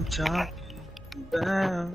I'm talking about.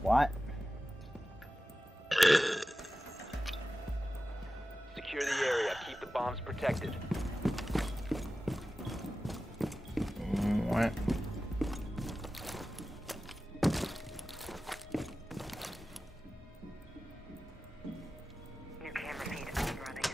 What? Secure the area. Keep the bombs protected. Mm, What? New camera feed up and running.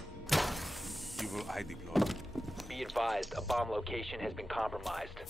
Evil eye deployed. Be advised, a bomb location has been compromised.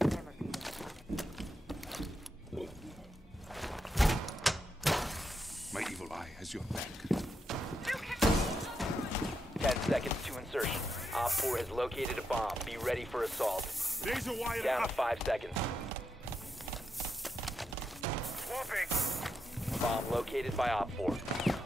Camera feed up. My evil eye has your back. 10 seconds to insertion. Op 4 has located a bomb. Be ready for assault. Razor wire Down to 5 seconds. Bomb located by Op 4.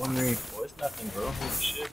One ring. It's nothing, bro. Holy shit.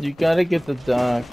You gotta get the dock.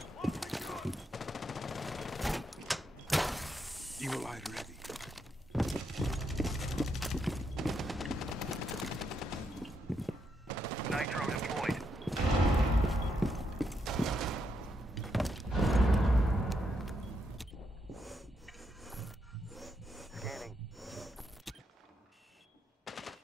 Evil eye ready.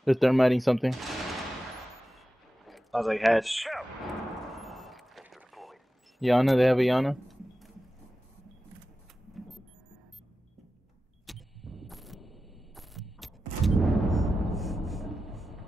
They're thermiting something. I was like hatch. Iana, they have a Iana.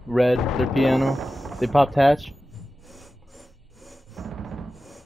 Red, their piano. They popped hatch.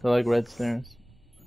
They're like red stairs.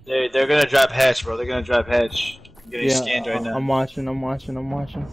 They they're gonna drop hatch, bro. They're gonna drop hatch. I'm getting Yeah, scanned right I- now. I'm watching, I'm watching, I'm watching.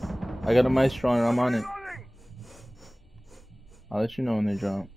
I got a maestro and I'm on it. I'll let you know when they drop.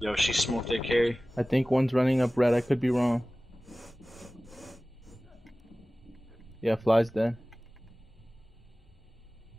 Yo, she smoked that carry. I think one's running up red. I could be wrong. Yeah, Fly's dead.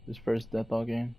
His first death all game.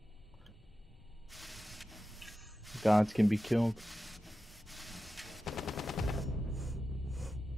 Gods can be killed.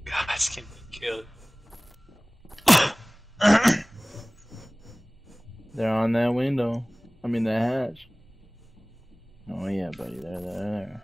Guys can be killed. They're on that window. I mean, that hatch. Oh, yeah, buddy. They're there.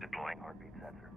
Deploying heartbeat sensor.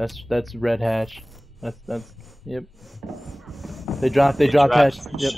That's that's red hatch. That's that's yep. They dropped. They, They dropped, dropped hatch. Yep.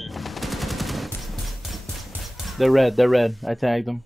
They're red. They're red. I tagged them.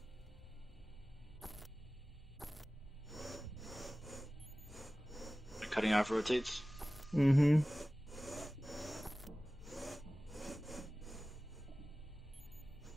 Cutting off rotates. Mm-hmm.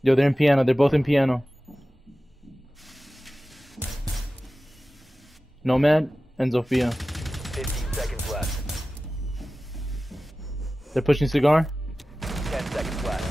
Yo, they're in piano. They're both in piano. Nomad and Zofia. 15 seconds left. They're pushing cigar. 10 seconds left.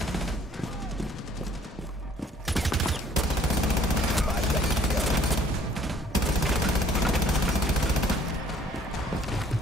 5 seconds to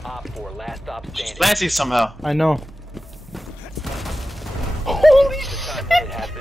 go. Op 4, last stop standing. planting somehow. I know. Holy The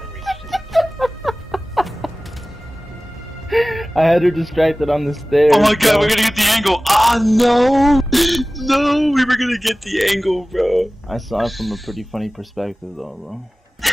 I had her distracted on the stairs. Oh my god, bro. we're gonna get the angle. Ah no, no, we were gonna get the angle, bro. I saw it from a pretty funny perspective, though, bro.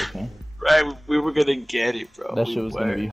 Okay. Right, we were gonna get it, bro. That We shit was were. gonna be